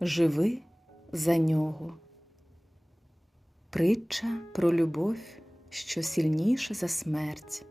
Живи за нього. Притча про любов, що сильніша за смерть.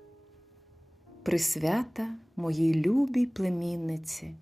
Присвята моїй любій племінниці,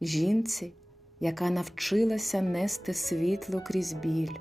жінці, яка навчилася нести світло крізь біль.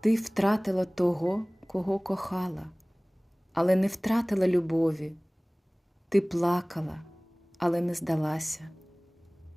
Ти втратила того, кого кохала, але не втратила любові. Ти плакала, але не здалася.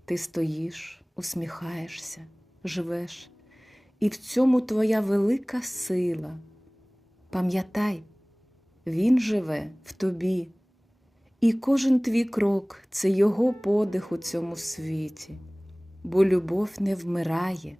Ти стоїш, усміхаєшся, живеш, і в цьому твоя велика сила. Пам'ятай, Він живе в тобі, і кожен твій крок це Його подих у цьому світі, бо любов не вмирає,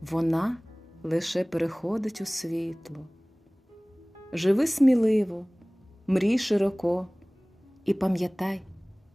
вона лише переходить у світло. Живи сміливо, мрій широко, і пам'ятай,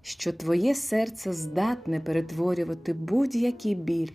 що твоє серце здатне перетворювати будь-який біль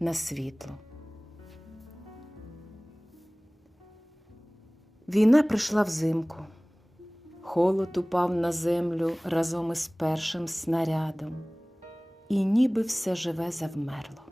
на світло. Війна прийшла взимку. Холод упав на землю разом із першим снарядом, і ніби все живе завмерло.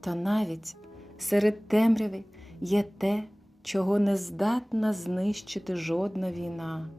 Та навіть серед темряви є те, чого не здатна знищити жодна війна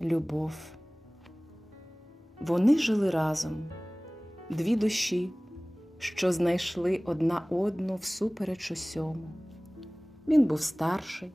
любов. Вони жили разом, дві душі, що знайшли одна одну всупереч усьому. Він був старший,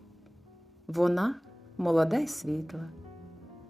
вона молода й світла.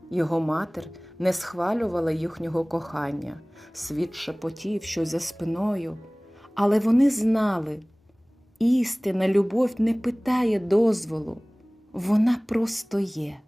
Його матір не схвалювала їхнього кохання, світ шепотів щось за спиною, але вони знали, істина любов не питає дозволу, вона просто є.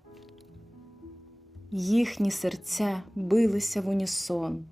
Їхні серця билися в унісон.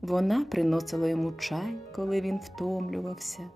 Вона приносила йому чай, коли він втомлювався.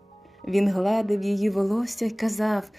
Він гладив її волосся й казав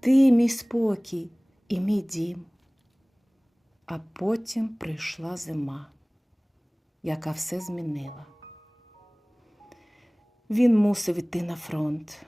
Ти мій спокій і мій дім. А потім прийшла зима, яка все змінила. Він мусив іти на фронт.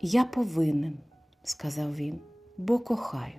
Я повинен, сказав він, бо кохаю.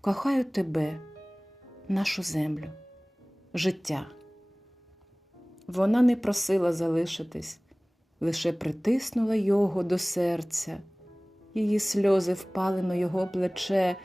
Кохаю тебе, нашу землю, життя. Вона не просила залишитись, лише притиснула його до серця. Її сльози впали на його плече,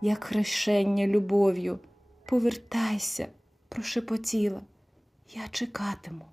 як хрещення любов'ю. Повертайся, прошепотіла, я чекатиму.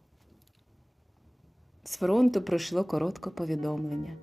З фронту прийшло коротке повідомлення.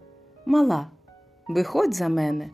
Мала, виходь за мене.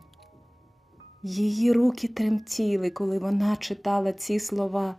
Її руки тремтіли, коли вона читала ці слова.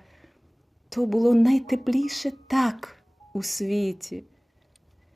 То було найтепліше так у світі.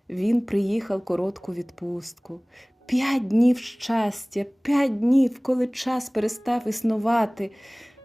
Він приїхав коротку відпустку. П'ять днів щастя, п'ять днів, коли час перестав існувати.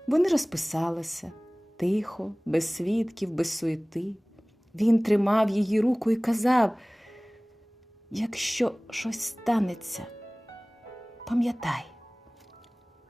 Вони розписалися тихо, без свідків, без суєти. Він тримав її руку і казав, якщо щось станеться, пам'ятай,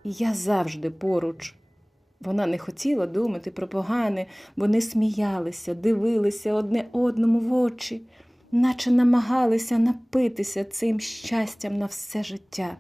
я завжди поруч. Вона не хотіла думати про погане, вони сміялися, дивилися одне одному в очі, наче намагалися напитися цим щастям на все життя.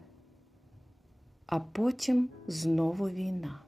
А потім знову війна.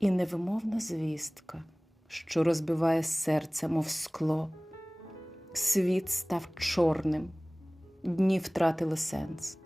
І невимовна звістка, що розбиває серце, мов скло. Світ став чорним, дні втратили сенс.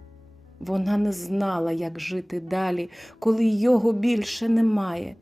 Вона не знала, як жити далі, коли його більше немає.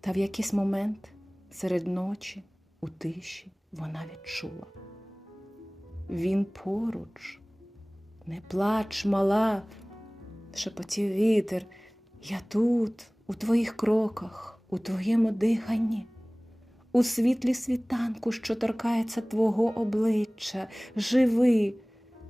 Та в якийсь момент серед ночі, у тиші, вона відчула. Він поруч, не плач, мала, шепотів вітер. Я тут, у твоїх кроках, у твоєму диханні, у світлі світанку, що торкається твого обличчя, живи.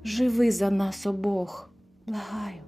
Живи за нас обох, благаю.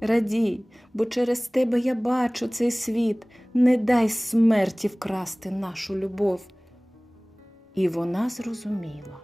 Радій, бо через тебе я бачу цей світ, не дай смерті вкрасти нашу любов. І вона зрозуміла,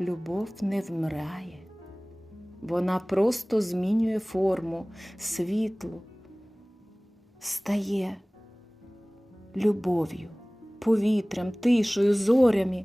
любов не вмирає, вона просто змінює форму, світло, стає любов'ю, повітрям, тишою, зорями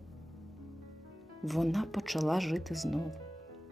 вона почала жити знову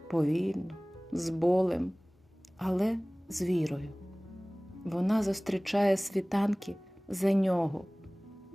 повільно, з болем, але з вірою. Вона зустрічає світанки за нього,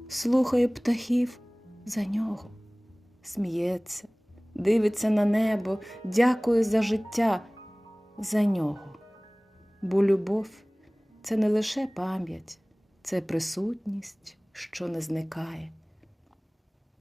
слухає птахів за нього, сміється, дивиться на небо, дякує за життя за нього. Бо любов це не лише пам'ять, це присутність, що не зникає.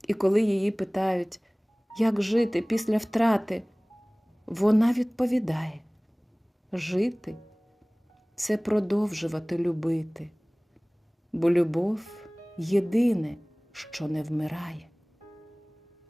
І коли її питають, як жити після втрати, вона відповідає: жити це продовжувати любити, бо любов єдине, що не вмирає.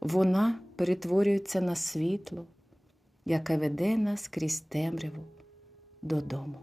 Вона перетворюється на світло, яке веде нас крізь темряву додому.